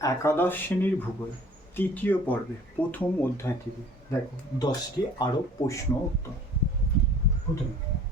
একাদশ শ্রেণির ভূগোল, তৃতীয় পর্বে প্রথম অধ্যায় থেকে। দেখো, দশটি আরও প্রশ্ন উত্তর।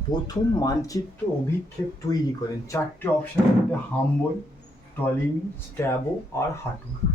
প্রথম মানচিত্র অভিক্ষেপ তৈরি করেন। চারটি অপশনের মধ্যে হাম্বল টলিমি স্ট্যাবো আর হাটু।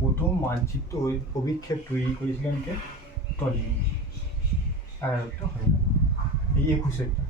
প্রথম মানচিত্র অভিক্ষেপ তৈরি করেছিলেন কে? টলিমি এগারোটা হয়ে গেল। এই একুশেরটা।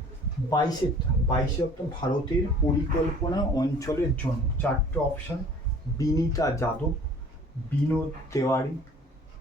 বাইশেরটা। বাইশে অক্টোবর ভারতের পরিকল্পনা অঞ্চলের জন্য চারটে অপশান বিনীতা যাদব, বিনোদ তেওয়ারি,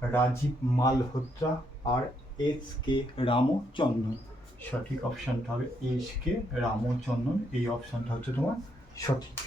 রাজীব মালহোত্রা আর এস কে রামচন্দ্রন সঠিক অপশানটা হবে এস কে রামচন্দ্রন এই অপশানটা হচ্ছে তোমার সঠিক।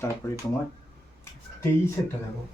তারপরে তোমার তেইশেরটা দেখো।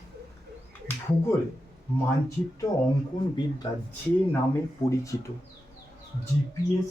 ভূগোল মানচিত্র অঙ্কন বিদ্যা যে নামে পরিচিত, GPS,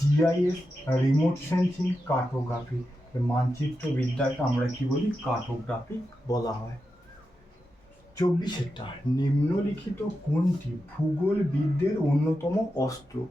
GIS, remote sensing, cartography মানচিত্র বিদ্যাকে আমরা কি বলি? কার্টোগ্রাফি বলা হয়। চব্বিশেরটা, নিম্নলিখিত কোনটি ভূগোলবিদদের অন্যতম অস্ত্র?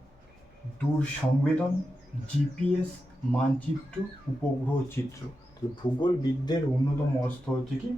দূর সংবেদন জিপিএস, মানচিত্র, উপগ্রহ চিত্র। তো ভূগোলবিদদের অন্যতম অস্ত্র হচ্ছে কি?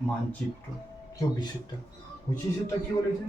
মানচিত্র। চব্বিশেরটা, পঁচিশেরটা কি বলেছে?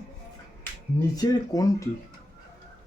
নিচের কোনটি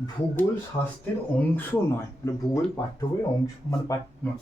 ভূগোল শাস্ত্রের অংশ নয়? মানে ভূগোল পাঠ্য বইয়ের অংশ মানে পাঠ্য নয়।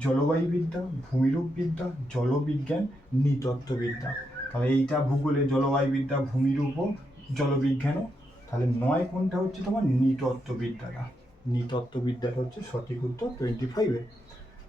জলবায়ুবিদ্যা, ভূমিরূপবিদ্যা, জলবিজ্ঞান, নৃতত্ত্ববিদ্যা। তাহলে এইটা ভূগোলে জলবায়ুবিদ্যা, ভূমিরূপ ও জলবিজ্ঞানও। তাহলে নয় কোনটা হচ্ছে তোমার? নৃতত্ত্ববিদ্যাটা। নৃতত্ত্ববিদ্যাটা হচ্ছে সঠিক উত্তর টোয়েন্টি ফাইভে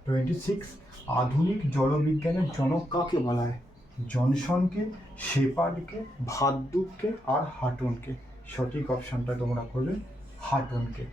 টোয়েন্টি সিক্স আধুনিক জলবিজ্ঞানের জনক কাকে বলা হয়? জনসনকে, শেপার্ডকে ভাদ্যুককে আর হাটনকে। সঠিক অপশানটা তোমরা করবে হাটনকে।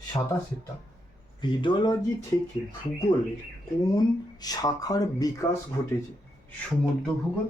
সাতাশেরটা পেডোলজি থেকে ভূগোলের কোন শাখার বিকাশ ঘটেছে? সমুদ্র ভূগোল,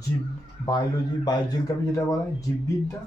জীব বায়োলজি বায়োজিওগ্রাফি যেটা বলা হয়, জীববিদ্যা,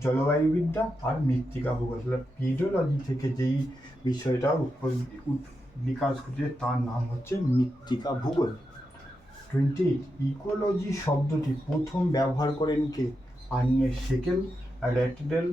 জলবায়ুবিদ্যা আর মৃত্তিকা ভূগোল। পেডোলজি থেকে যেই বিষয়টা বিকাশ ঘটেছে তার নাম হচ্ছে মৃত্তিকা ভূগোল। টোয়েন্টি ইকোলজি শব্দটি প্রথম ব্যবহার করেন কে? আর্নে সেকেল, র্যাটডেল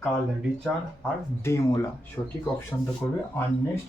কার্ল রিচার্ড আর ডেমোলা। সঠিক অপশনটা করবে, আর্নেস্ট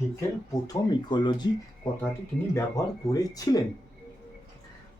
হেকেল প্রথম ইকোলজি কথাটি তিনি ব্যবহার করেছিলেন।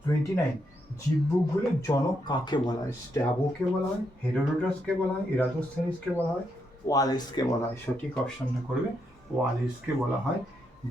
টোয়েন্টি নাইন জীবভূগোলের জনক কাকে বলা হয়? স্ট্যাবোকে বলা হয়, হেরোডোটাসকে বলা হয় ইরাটোস্থেনিসকে বলা হয়, ওয়ালেসকে বলা হয়। সঠিক অপশনটা করবে, ওয়ালেসকে বলা হয়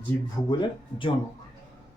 জীবভূগোলের জনক।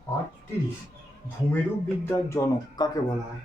আর তিরিশ ভূমিরূপ বিদ্যার জনক কাকে বলা হয়?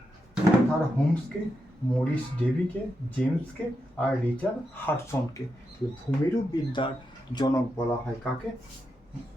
তার হোমসকে মরিস ডেভিকে জেমসকে আর রিচার্ড হারসনকে তাহলে ভূমিরূপ বিদ্যার জনক বলা হয় কাকে?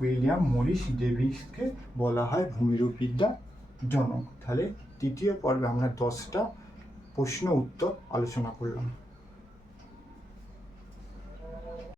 উইলিয়াম মরিস ডেভিসকে বলা হয় ভূমিরূপ বিদ্যার জনক। তাহলে তৃতীয় পর্বে আমরা দশটা প্রশ্ন উত্তর আলোচনা করলাম।